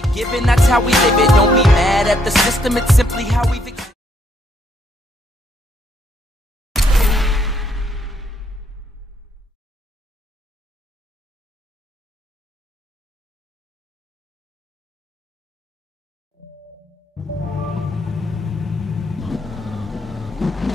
she giving, that's how we live it. Don't be mad at the system, it's simply how we've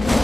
you